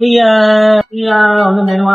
哎呀，哎呀，我的奶妈！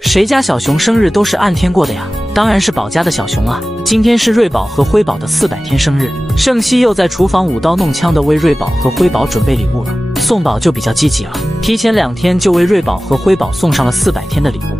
谁家小熊生日都是按天过的呀？当然是宝家的小熊啊！今天是瑞宝和辉宝的四百天生日，盛熙又在厨房舞刀弄枪的为瑞宝和辉宝准备礼物了。宋宝就比较积极了，提前两天就为瑞宝和辉宝送上了四百天的礼物。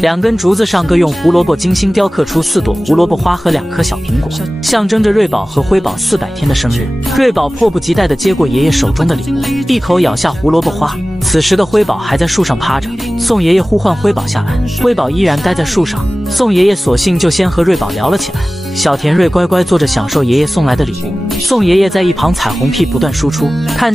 两根竹子上各用胡萝卜精心雕刻出四朵胡萝卜花和两颗小苹果，象征着瑞宝和辉宝四百天的生日。瑞宝迫不及待地接过爷爷手中的礼物，一口咬下胡萝卜花。此时的辉宝还在树上趴着，宋爷爷呼唤辉宝下来，辉宝依然待在树上。宋爷爷索性就先和瑞宝聊了起来。小田瑞乖乖坐着享受爷爷送来的礼物，宋爷爷在一旁彩虹屁不断输出。看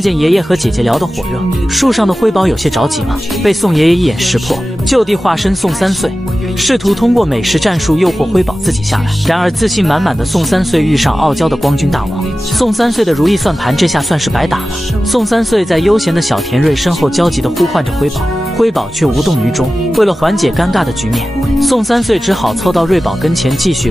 见爷爷和姐姐聊得火热，树上的辉宝有些着急了，被宋爷爷一眼识破，就地化身宋三岁，试图通过美食战术诱惑辉宝自己下来。然而自信满满的宋三岁遇上傲娇的光君大王，宋三岁的如意算盘这下算是白打了。宋三岁在悠闲的小田瑞身后焦急地呼唤着辉宝。辉宝却无动于衷。为了缓解尴尬的局面，宋三岁只好凑到瑞宝跟前，继续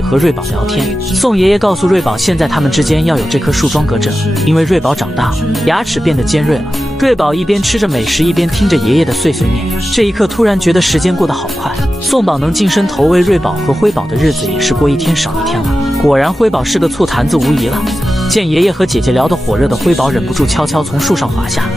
和瑞宝聊天。宋爷爷告诉瑞宝，现在他们之间要有这棵树桩隔着，因为瑞宝长大了，牙齿变得尖锐了。瑞宝一边吃着美食，一边听着爷爷的碎碎念。这一刻，突然觉得时间过得好快。宋宝能近身投喂瑞宝和辉宝的日子，也是过一天少一天了。果然，辉宝是个醋坛子无疑了。见爷爷和姐姐聊得火热的辉宝忍不住悄悄从树上滑下，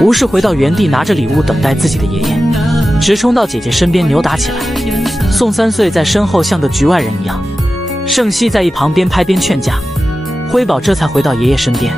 无视回到原地，拿着礼物等待自己的爷爷，直冲到姐姐身边扭打起来。宋三岁在身后像个局外人一样，盛熙在一旁边拍边劝架。辉宝这才回到爷爷身边。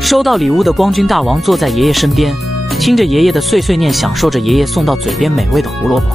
收到礼物的光君大王坐在爷爷身边，听着爷爷的碎碎念，享受着爷爷送到嘴边美味的胡萝卜，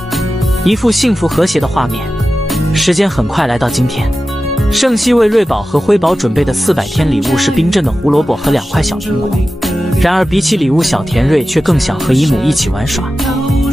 一副幸福和谐的画面。时间很快来到今天。盛熙为瑞宝和辉宝准备的四百天礼物是冰镇的胡萝卜和两块小苹果。然而比起礼物，小田瑞却更想和姨母一起玩耍。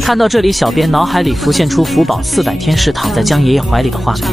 看到这里，小编脑海里浮现出福宝四百天时躺在江爷爷怀里的画面。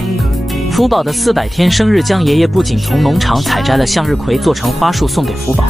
福宝的四百天生日，江爷爷不仅从农场采摘了向日葵做成花束送给福宝，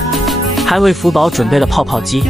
还为福宝准备了泡泡机。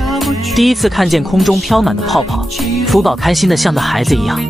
第一次看见空中飘满的泡泡，福宝开心的像个孩子一样。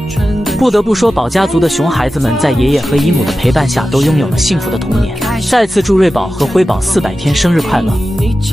不得不说，宝家族的熊孩子们在爷爷和姨母的陪伴下，都拥有了幸福的童年。再次祝瑞宝和辉宝四百天生日快乐！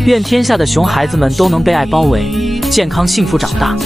愿天下的熊孩子们都能被爱包围，健康幸福长大。